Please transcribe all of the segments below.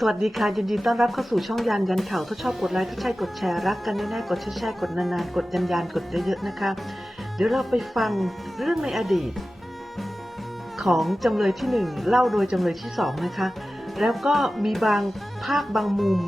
สวัสดีค่ะ ยินดีต้อนรับเข้าสู่ช่องยานยันข่าวถ้าชอบกดไลค์ถ้าใช่กดแชร์รักกันแน่ๆกดแชร์กดนานๆ กดยันยันกดเยอะๆนะคะ เดี๋ยวเราไปฟังเรื่องในอดีต ของจำเลยที่หนึ่งเล่าโดยจำเลยที่สองนะคะ แล้วก็มีบางภาคบางมุม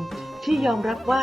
ที่ยอมรับว่า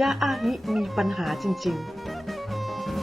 ย่าอ้านิมีปัญหาจริง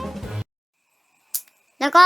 ๆ แล้วก็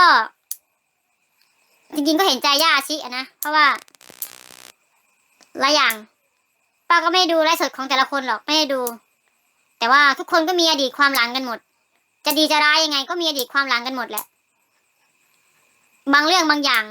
จริงๆก็เห็นใจย่าอาชิอะนะ เพราะว่าหลายอย่าง ป้าก็ไม่ดูไลฟ์สดของแต่ละคนหรอกไม่ได้ดู แต่ว่าทุกคนก็มีอดีตความหลังกันหมด จะดีจะร้ายยังไง ก็มีอดีตความหลังกันหมดแหละ บางเรื่องบางอย่าง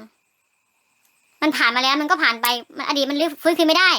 มันผ่านมาแล้วมันก็ผ่านไป มันอดีตมันฟื้นคืนไม่ได้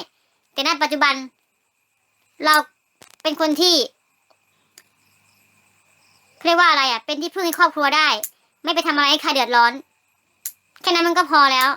แต่ณปัจจุบัน เราเป็นคนที่เรียกว่าอะไรอะ เป็นที่พึ่งให้ครอบครัวได้ ไม่ไปทำอะไรให้ใครเดือดร้อน แค่นั้นมันก็พอแล้ว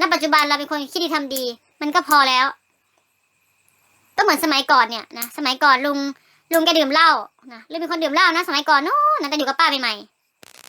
ณ ปัจจุบันเราเป็นคนคิดดีทำดี มันก็พอแล้ว ก็เหมือนสมัยก่อนเนี่ยนะสมัยก่อนลุงลุงแกดื่มเหล้านะลุงเป็นคนดื่มเหล้านะ สมัยก่อนนู้นนะแต่อยู่กับป้าใหม่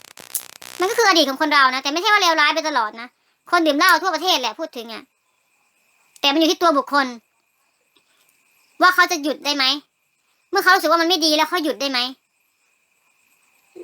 ๆมันก็คืออดีตของคนเรานะแต่ไม่ใช่ว่าเลวร้ายไปตลอดนะคนดื่มเหล้าทั่วประเทศแหละพูดถึงอะแต่มันอยู่ที่ตัวบุคคล ว่าเขาจะหยุดได้ไหมเมื่อเขารู้สึกว่ามันไม่ดีแล้วเขาหยุดได้ไหม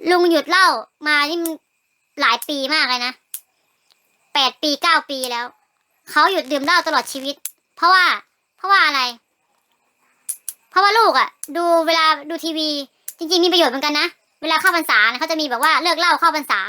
ลุงหยุดเหล้ามานี่หลายปีมากเลยนะแปดปีเก้าปีแล้ว เขาหยุดดื่มเหล้าตลอดชีวิต เพราะว่า เพราะว่าอะไร เพราะว่าลูกอะ ดูเวลาดูทีวี จริง ๆ มีประโยชน์เหมือนกันนะเวลาเข้าพรรษาเนี่ยเขาจะมีแบบว่าเลิกเหล้าเข้าพรรษา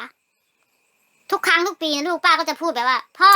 ทุกครั้งทุกปีนะลูกป้าก็จะพูดแบบว่า พ่อ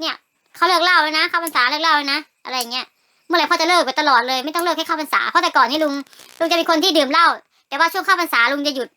เนี่ยเขาเลิกเหล้าแล้วนะเข้าพรรษาเลิกเหล้าแล้วนะอะไรเงี้ยเมื่อไหร่พ่อจะเลิกไปตลอดเลยไม่ต้องเลิกแค่เข้าพรรษาเพราะแต่ก่อนนี่ลุงลุงจะเป็นคนที่ดื่มเหล้าแต่ว่าช่วงเข้าพรรษาลุงจะหยุด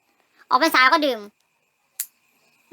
ออกพรรษาก็ดื่ม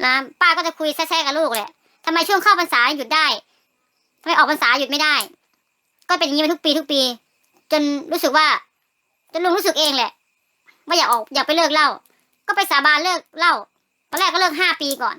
นะป้าก็จะคุยแซ่ๆกับลูกแหละทำไมช่วงเข้าพรรษาหยุดได้ทำไมออกพรรษาหยุดไม่ได้ ก็เป็นอย่างนี้มาทุกปีทุกปี จนรู้สึกว่า จนลุงรู้สึกเองแหละว่าอยากออกอยากไปเลิกเหล้าก็ไปสาบานเลิกเหล้าตอนแรกก็เลิกห้าปีก่อน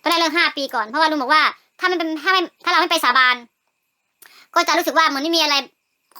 ตอนแรกเลิกห้าปีก่อนเพราะว่าลุงบอกว่า ถ้ามันเป็นถ้าไม่ถ้าเราไม่ไปสาบานก็จะรู้สึกว่าเหมือนไม่มีอะไร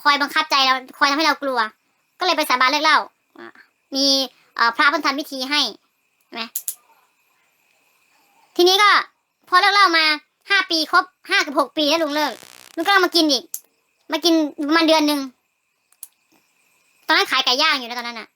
คอยบังคับใจเราคอยทำให้เรากลัว ก็เลยไปสาบานเลิกเหล้ามีเอพระเพิ่นทำพิธีให้ไหมทีนี้ก็ พอเลิกเหล้ามาห้าปีครบห้ากับหกปีแล้วลุงเลิกลุงก็เอามากินอีก มากินประมาณเดือนหนึ่งตอนนั้นขายไก่ย่างอยู่นะตอนนั้นน่ะ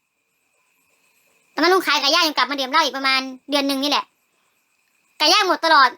ตอนนั้นลุงขายไก่ย่างยู่กลับมาดื่มเหล้าอีกประมาณเดือนหนึ่งนี่แหละไก่ย่างหมดตลอด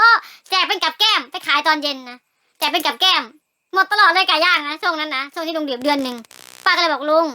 ก็แจกเป็นกับแก้มไปขายตอนเย็นนะแจกเป็นกับแก้ม หมดตลอดเลยไก่ย่างนะช่วงนั้นนะช่วงที่ลุงดื่มเดือนหนึ่งป้าก็เลยบอกลุง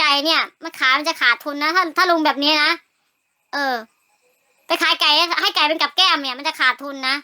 ไก่เนี่ยมันขายมันจะขาดทุนนะ ถ้าถ้าลุงแบบนี้นะเออ ไปขายไก่ให้ไก่เป็นกับแก้มเนี่ย มันจะขาดทุนนะ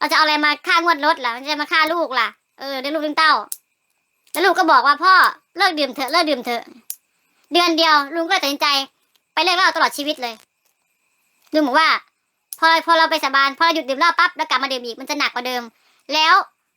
เราจะเอาอะไรมาค่างวดรถล่ะมันจะมาค่าลูกล่ะเออเลี้ยงลูกเลี้ยงเต้า แล้วลูกก็บอกว่าพ่อเลิกดื่มเถอะเลิกดื่มเถอะ เดือนเดียวลุงก็เลยตัดสินใจ ไปเลิกเหล้าตลอดชีวิตเลยลุงบอกว่า พอพอเราไปสาบานพอเราหยุดดื่มเหล้าปั๊บแล้วกลับมาดื่มอีกมันจะหนักกว่าเดิม แล้ว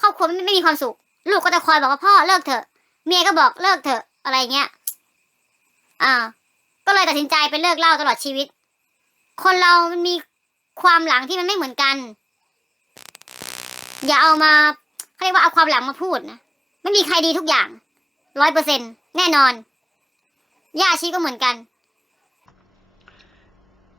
ครอบครัวไม่ไม่มีความสุข ลูกก็จะคอยบอกว่าพ่อเลิกเถอะ เมียก็บอกเลิกเถอะอะไรเงี้ยอ่าก็เลยตัดสินใจไปเลิกเหล้าตลอดชีวิต คนเรามันมีความหลังที่มันไม่เหมือนกัน อย่าเอามาเขาเรียกว่าเอาความหลังมาพูดนะไม่มีใครดีทุกอย่างร้อยเปอร์เซ็นแน่นอนย่าชีก็เหมือนกัน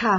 ค่ะ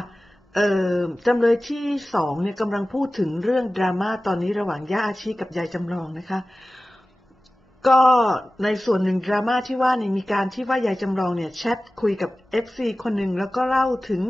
เอ่อจำเลยที่สองเนี่ยกำลังพูดถึงเรื่องดราม่าตอนนี้ระหว่างย่าอาชีกับยายจำลองนะคะ ก็ในส่วนหนึ่งดราม่าที่ว่าเนี่ยมีการที่ว่ายายจำลองเนี่ยแชทคุยกับ FC คนหนึ่งแล้วก็เล่าถึง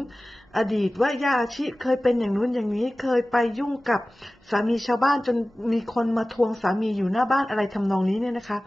อดีตว่ายาอาชีเคยเป็นอย่างนู้นอย่างนี้เคยไปยุ่งกับสามีชาวบ้านจนมีคนมาทวงสามีอยู่หน้าบ้านอะไรทำนองนี้เนี่ยนะคะ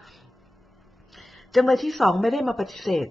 จำเลยที่สองไม่ได้มาปฏิเสธ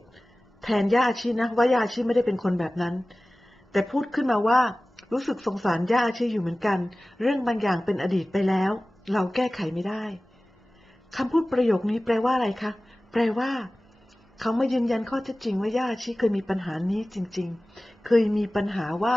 แทนยาอาชีนะว่ายาอาชีไม่ได้เป็นคนแบบนั้น แต่พูดขึ้นมาว่ารู้สึกสงสารยาอาชีอยู่เหมือนกัน เรื่องบางอย่างเป็นอดีตไปแล้ว เราแก้ไขไม่ได้ คำพูดประโยคนี้แปลว่าอะไรคะ แปลว่า เขามายืนยันข้อเท็จจริงว่าย่าอาชีเคยมีปัญหานี้จริง ๆ เคยมีปัญหาว่า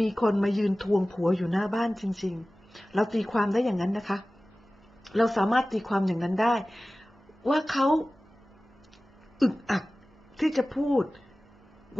มีคนมายืนทวงผัวอยู่หน้าบ้านจริง ๆ เราตีความได้อย่างนั้นนะคะ เราสามารถตีความอย่างนั้นได้ ว่าเขาอึกอักที่จะพูด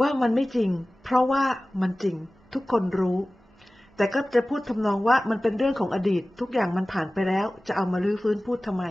ว่ามันไม่จริง เพราะว่ามันจริงทุกคนรู้ แต่ก็จะพูดทำนองว่ามันเป็นเรื่องของอดีต ทุกอย่างมันผ่านไปแล้ว จะเอามาลื้อฟื้นพูดทำไม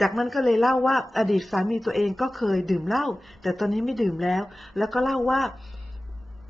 จากนั้นก็เลยเล่าว่าอดีตสามีตัวเองก็เคยดื่มเหล้าแต่ตอนนี้ไม่ดื่มแล้ว แล้วก็เล่าว่า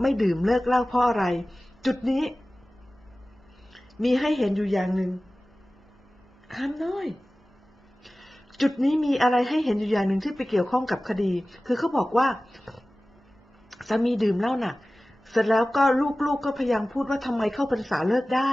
ไม่ดื่มเลิกเหล้าเพราะอะไร จุดนี้ มีให้เห็นอยู่อย่างหนึ่งห้ามน้อย จุดนี้มีอะไรให้เห็นอยู่อย่างหนึ่งที่ไปเกี่ยวข้องกับคดี คือเขาบอกว่าสามีดื่มเหล้าหนัก เสร็จแล้วก็ลูกๆก็พยายามพูดว่าทำไมเข้าพรรษาเลิกได้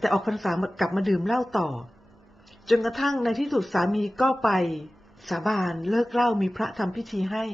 แต่ออกพรรษากลับมาดื่มเหล้าต่อ จนกระทั่งในที่สุดสามีก็ไปสาบานเลิกเหล้ามีพระทำพิธีให้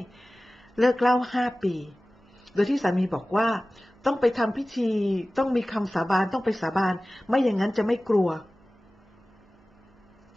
เลิกเหล้าห้าปี โดยที่สามีบอกว่าต้องไปทำพิธีต้องมีคำสาบานต้องไปสาบาน ไม่อย่างนั้นจะไม่กลัว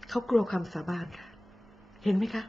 เขากลัวคำสาบานค่ะ เห็นไหมคะ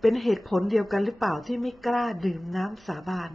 เป็นเหตุผลเดียวกันหรือเปล่าที่ไม่กล้าดื่มน้ำสาบาน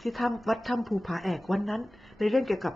ที่ถ้ำวัดถ้ำภูผาแอกวันนั้น ในเรื่องเกี่ยวกับ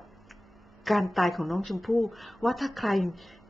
การตายของน้องชมพู่ ว่าถ้าใคร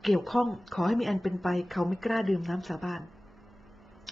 เกี่ยวข้องขอให้มีอันเป็นไป เขาไม่กล้าดื่มน้ำสาบาน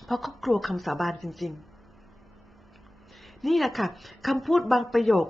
เพราะเขากลัวคำสาบานจริง ๆ นี่แหละค่ะคำพูดบางประโยค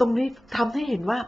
ตรงนี้ทำให้เห็นว่า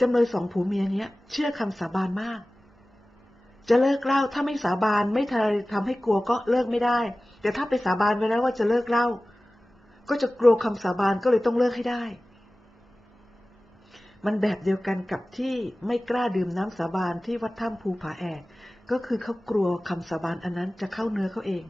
จำเลยสองผัวเมียเนี้ยเชื่อคำสาบานมาก จะเลิกเหล้าถ้าไม่สาบานไม่ทำให้กลัวก็เลิกไม่ได้ แต่ถ้าไปสาบานไว้แล้วว่าจะเลิกเหล้า ก็จะกลัวคำสาบานก็เลยต้องเลิกให้ได้ มันแบบเดียวกันกับที่ไม่กล้าดื่มน้ำสาบานที่วัดถ้ำภูผาแอกก็คือเขากลัวคำสาบานอันนั้นจะเข้าเนื้อเขาเอง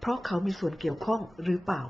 เพราะเขามีส่วนเกี่ยวข้องหรือเปล่า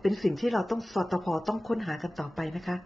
เป็นสิ่งที่เราต้องสอตพต้องค้นหากันต่อไปนะคะ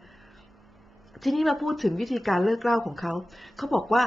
ทีนี้มาพูดถึงวิธีการเลิกเล้าของเขา เขาบอกว่า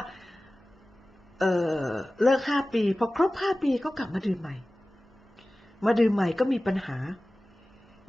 เออเลิกห้าปี พอครบห้าปีก็กลับมาดื่มใหม่ มาดื่มใหม่ก็มีปัญหา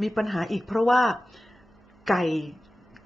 มีปัญหาอีกเพราะว่าไก่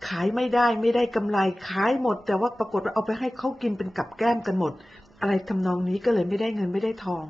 ขายไม่ได้ไม่ได้กำไรขายหมด แต่ว่าปรากฏว่าเอาไปให้เขากินเป็นกับแก้มกันหมด อะไรทำนองนี้ก็เลยไม่ได้เงินไม่ได้ทอง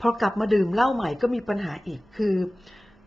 พอกลับมาดื่มเหล้าใหม่ก็มีปัญหาอีกคือ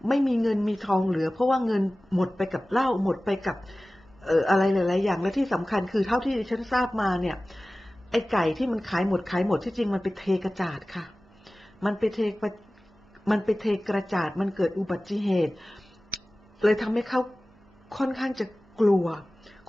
ไม่มีเงินมีทองเหลือ เพราะว่าเงินหมดไปกับเหล้าหมดไปกับเอออะไรหลายๆอย่างและที่สำคัญคือเท่าที่ดิฉันทราบมาเนี่ย ไอ้ไก่ที่มันขายหมดขายหมดที่จริงมันไปเทกระจาดค่ะ มันไปเทกระ มันไปเทกระจาดมันเกิดอุบัติเหตุ เลยทำให้เขาค่อนข้างจะกลัว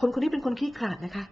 คนคนนี้เป็นคนขี้ขลาดนะคะ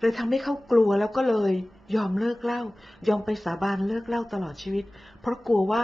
เลยทำให้เขากลัวแล้วก็เลยยอมเลิกเหล้ายอมไปสาบานเลิกเหล้าตลอดชีวิต เพราะกลัวว่า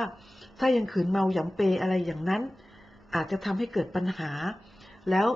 ถ้ายังขืนเมาหยำเปอะไรอย่างนั้น อาจจะทำให้เกิดปัญหา แล้ว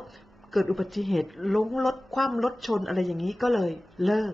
เกิดอุบัติเหตุล้มรถคว่ำรถชนอะไรอย่างนี้ก็เลยเลิก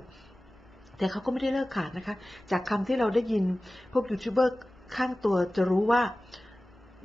แต่เขาก็ไม่ได้เลิกขาดนะคะ จากคำที่เราได้ยินพวกยูทูบเบอร์ ข้างตัวจะรู้ว่า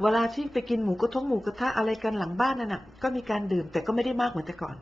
เวลาที่ไปกินหมูกระทงหมูกระทะอะไรกันหลังบ้านนั่นน่ะ ก็มีการดื่มแต่ก็ไม่ได้มากเหมือนแต่ก่อน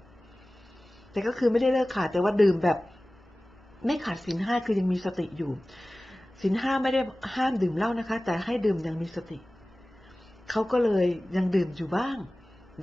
แต่ก็คือไม่ได้เลิกขาดแต่ว่าดื่มแบบ ไม่ขาดศีลห้าคือยังมีสติอยู่ศีลห้าไม่ได้ห้ามดื่มเหล้านะคะ แต่ให้ดื่มอย่างมีสติ เขาก็เลยยังดื่มอยู่บ้าง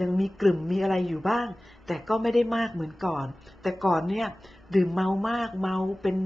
ยังมีกลุ่มมีอะไรอยู่บ้าง แต่ก็ไม่ได้มากเหมือนก่อน แต่ก่อนเนี่ย ดื่มเมามากเมาเป็น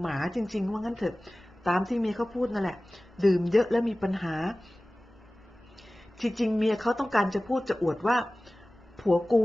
หมาจริง ๆ ว่างั้นเถอะ ตามที่เมียเขาพูดนั่นแหละ ดื่มเยอะแล้วมีปัญหา จริงๆ เมียเขาต้องการจะพูดจะอวดว่า ผัวกู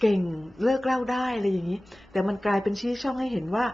เก่งเลิกเหล้าได้อะไรอย่างนี้ แต่มันกลายเป็นชี้ช่องให้เห็นว่า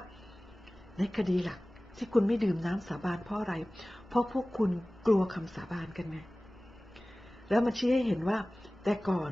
ในคดีหลัก ที่คุณไม่ดื่มน้ำสาบานเพราะอะไร เพราะพวกคุณกลัวคำสาบานกันไง แล้วมันชี้ให้เห็นว่า แต่ก่อน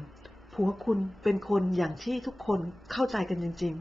ผัวคุณเป็นคนอย่างที่ทุกคนเข้าใจกันจริง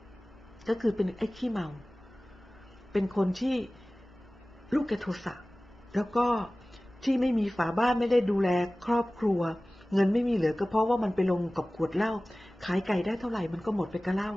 ๆ ก็คือเป็นไอ้ขี้เมา เป็นคนที่ ลูกแกโทสะแล้วก็ที่ไม่มีฝาบ้านไม่ได้ดูแลครอบครัว เงินไม่มีเหลือก็เพราะว่ามันไปลงกับขวดเหล้าขายไก่ได้เท่าไหร่มันก็หมดไปกับเหล้า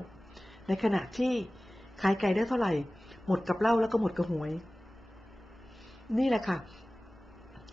ในขณะที่ขายไก่ได้เท่าไหร่ หมดกับเหล้าแล้วก็หมดกับหวย นี่แหละค่ะ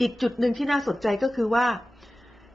อีกจุดหนึ่งที่น่าสนใจก็คือว่า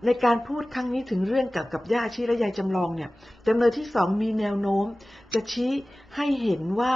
ในการพูดครั้งนี้ถึงเรื่องกับกับย่าชี้และยายจำลองเนี่ยจำเลยที่สองมีแนวโน้ม จะชี้ให้เห็นว่า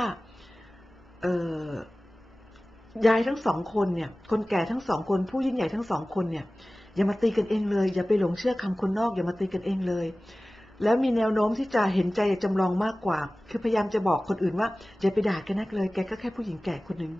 เออ ยายทั้งสองคนเนี่ย คนแก่ทั้งสองคน ผู้ยิ่งใหญ่ทั้งสองคนเนี่ย อย่ามาตีกันเองเลย อย่าไปหลงเชื่อคำคนนอก อย่ามาตีกันเองเลย แล้วมีแนวโน้มที่จะเห็นใจจำลองมากกว่า คือพยายามจะบอกคนอื่นว่าอย่าไปด่าแกนักเลย แกก็แค่ผู้หญิงแก่คนหนึ่ง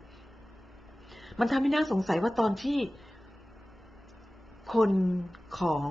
มันทำให้น่าสงสัยว่าตอนที่คนของ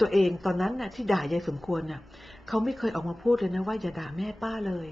ตัวเองตอนนั้นน่ะที่ด่ายายสมควรน่ะเขาไม่เคยออกมาพูดเลยนะว่าอย่าด่าแม่ป้าเลย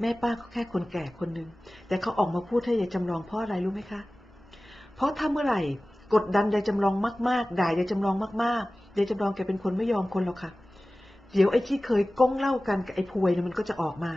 แม่ป้าก็แค่คนแก่คนหนึ่งแต่เขาออกมาพูดให้ยายจำลองเพราะอะไรรู้ไหมคะ เพราะถ้าเมื่อไหร่ กดดันยายจำลองมากๆด่ายายจำลองมากๆยายจำลองแกเป็นคนไม่ยอมคนหรอกค่ะ เดี๋ยวไอ้ที่เคยก้งเล่ากันกับไอ้พวยเนี่ยมันก็จะออกมา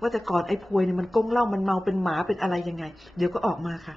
ว่าแต่ก่อนไอ้พวยเนี่ยมันก้งเล่ามันเมาเป็นหมาเป็นอะไรยังไง เดี๋ยวก็ออกมาค่ะ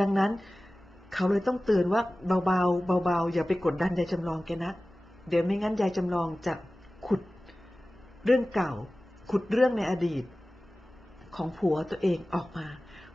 ดังนั้นเขาเลยต้องเตือนว่าเบาๆเบาๆอย่าไปกดดันยายจำลองแกนะเดี๋ยวไม่งั้นยายจำลองจะขุดเรื่องเก่า ขุดเรื่องในอดีต ของผัวตัวเองออกมา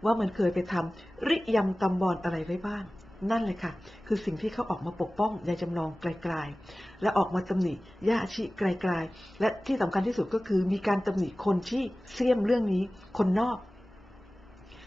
ว่ามันเคยไปทำริยำตำบอนอะไรไว้บ้าง นั่นเลยค่ะ คือสิ่งที่เขาออกมาปกป้องยายจำลองไกลๆ และออกมาตำหนิย่าชิไกลๆ และที่สำคัญที่สุดก็คือมีการตำหนิคนที่เสี่ยมเรื่องนี้คนนอก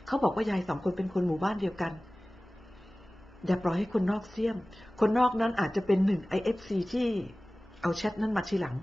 เขาบอกว่ายายสองคนเป็นคนหมู่บ้านเดียวกันอย่าปล่อยให้คนนอกเสี่ยม คนนอกนั้นอาจจะเป็นหนึ่ง IFC ที่เอาแชทนั้นมาทีหลัง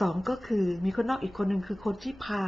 สองก็คือมีคนนอกอีกคนหนึ่งคือคนที่พา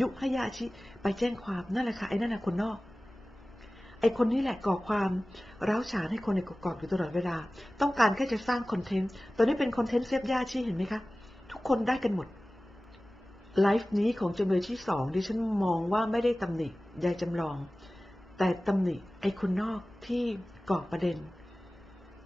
ยุหยาชิ ไปแจ้งความนั่นแหละค่ะไอ้นั่นแหละคนนอก ไอ้คนนี้แหละก่อความร้าวฉานให้คนในกกอกอยู่ตลอดเวลา ต้องการแค่จะสร้างคอนเทนต์ตอนนี้เป็นคอนเทนต์เซฟยาอาชีเห็นไหมคะ ทุกคนได้กันหมดไลฟ์นี้ของจำเลยที่สองดิฉันมองว่าไม่ได้ตำหนิยายจำลอง แต่ตำหนิไอ้คนนอกที่ก่อประเด็น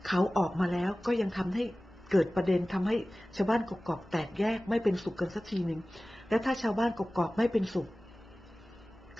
เขาออกมาแล้วก็ยังทำให้ เกิดประเด็นทำให้ชาวบ้านกกอกแตกแยกไม่เป็นสุขกันสักทีหนึ่งและถ้าชาวบ้านกกอกไม่เป็นสุข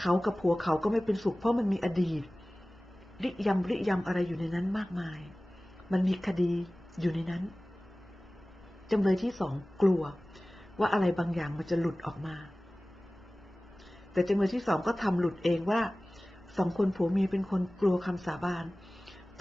เขากับผัวเขาก็ไม่เป็นสุข เพราะมันมีอดีตริยำริยำอะไรอยู่ในนั้นมากมาย มันมีคดีอยู่ในนั้นจำเลยที่สองกลัว ว่าอะไรบางอย่างมันจะหลุดออกมา แต่จำเลยที่สองก็ทำหลุดเองว่าสองคนผัวเมียเป็นคนกลัวคำสาบาน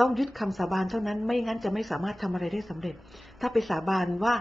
ต้องยึดคำสาบานเท่านั้นไม่งั้นจะไม่สามารถทำอะไรได้สำเร็จ ถ้าไปสาบานว่า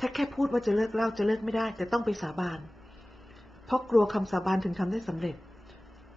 ถ้าแค่พูดว่าจะเลิกเล่าจะเลิกไม่ได้ แต่ต้องไปสาบาน เพราะกลัวคำสาบานถึงทำได้สำเร็จ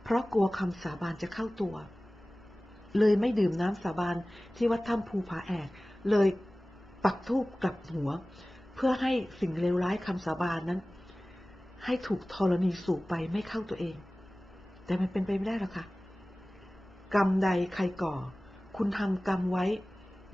เพราะกลัวคำสาบานจะเข้าตัว เลยไม่ดื่มน้ำสาบานที่วัดถ้ำภูผาแอก เลยปักทูบกลับหัว เพื่อให้สิ่งเลวร้ายคำสาบานนั้น ให้ถูกธรณีสูบไปไม่เข้าตัวเอง แต่มันเป็นไปไม่ได้หรอกค่ะกรรมใดใครก่อ คุณทำกรรมไว้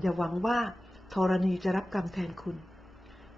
อย่าหวังว่าธรณีจะรับกรรมแทนคุณ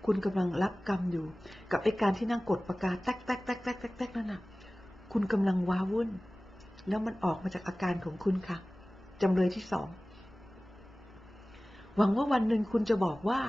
คุณกำลังรับกรรมอยู่ กับไอการที่นั่งกดปากกาแต๊กแตกแตกแตกแตกแต๊กนั่นน่ะ คุณกำลังว้าวุ่น แล้วมันออกมาจากอาการของคุณค่ะจำเลยที่สอง หวังว่าวันหนึ่งคุณจะบอกว่า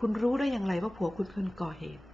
คุณรู้ได้อย่างไรว่าผัวคุณคนก่อเหตุ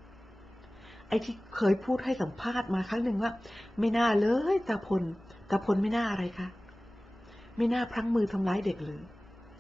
ไอ้ที่เคยพูดให้สัมภาษณ์มาครั้งหนึ่งว่า ไม่น่าเลยตาพลตาพลไม่น่าอะไรคะ ไม่น่าพลั้งมือทำร้ายเด็กหรือ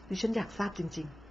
ดิฉันอยากทราบจริง ๆ